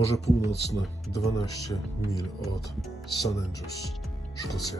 Morze Północne 12 mil od St. Andrews, Szkocja.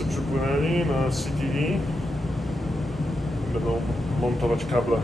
Elektrycy przypłynęli na CTV. Będą montować kable,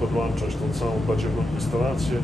podłączać tą całą badziewną instalację,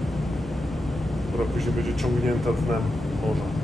która później będzie ciągnięta dnem morza.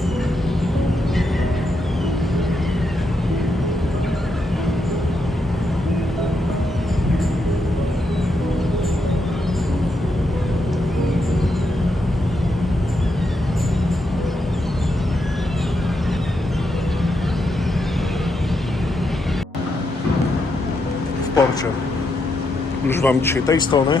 Już Wam dzisiaj tej strony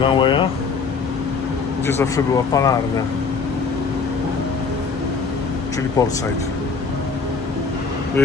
Gałeja, gdzie zawsze była palarnia, czyli Portside.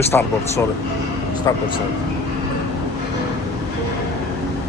Starboard, sorry. Starboard side.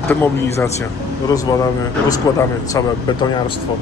Demobilizacja. Rozładamy, rozkładamy całe betoniarstwo.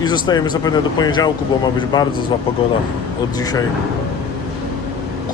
I zostajemy zapewne do poniedziałku, bo ma być bardzo zła pogoda od dzisiaj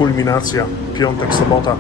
kulminacja, piątek, sobota,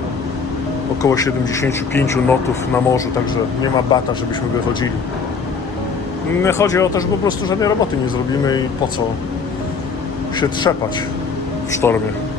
około 75 notów na morzu, także nie ma bata, żebyśmy wychodzili. Chodzi o to, że po prostu żadnej roboty nie zrobimy i po co się trzepać w sztormie.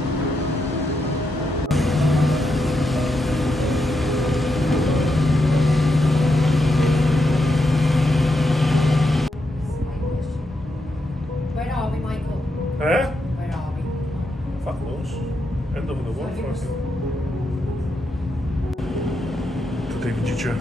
Widzicie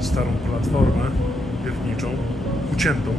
starą platformę piewniczą, uciętą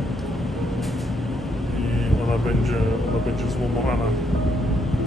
i ona będzie, ona będzie złomowana,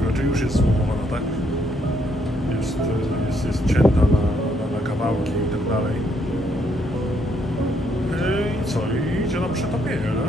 znaczy już jest złomowana, tak? Jest, jest, jest cięta na, na, na kawałki i tak dalej. E, I co? I idzie na przetopienie, nie?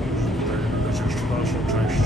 Także Tutaj widać jeszcze dalszą część.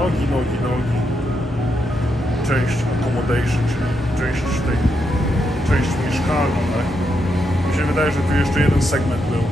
Nogi, nogi, nogi. Część accommodation, czyli część tej, część mieszkalna, tak? Mi się wydaje, że tu jeszcze jeden segment był.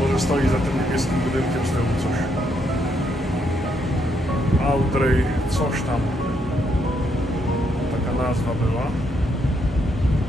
Może stoi za tym niebieskim budynkiem z tyłu coś. Audrey, coś tam. Taka nazwa była.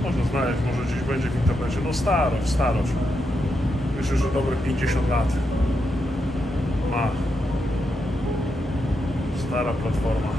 Można znaleźć, może gdzieś będzie w internecie. No starość, starość. Myślę, że dobre 50 lat. Ma. Stara platforma.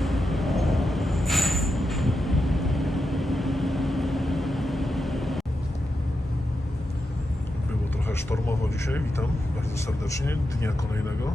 Było trochę sztormowo dzisiaj, witam bardzo serdecznie. Dnia kolejnego.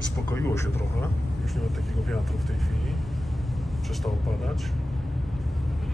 Uspokoiło się trochę. Już nie ma takiego wiatru w tej chwili. Przestało padać.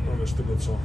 No ale z tego co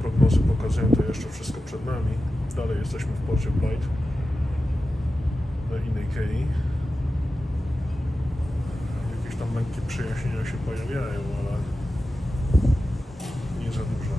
prognozy pokazują, to jeszcze wszystko przed nami. Dalej jesteśmy w porcie Blight na innej kei. Lekkie przejaśnienia się pojawiają, ale nie za duże.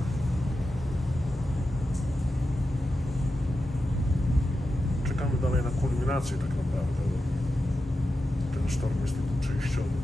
Czekamy dalej na kulminację tak naprawdę. bo Ten sztorm jest tylko przejściowy.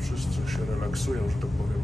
Wszyscy się relaksują, że tak powiem.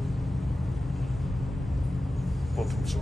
Po tym, co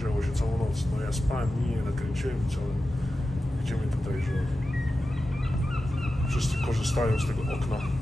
działo się całą noc. No ja spałem, nie nakręciłem ale widzimy tutaj, że wszyscy korzystają z tego okna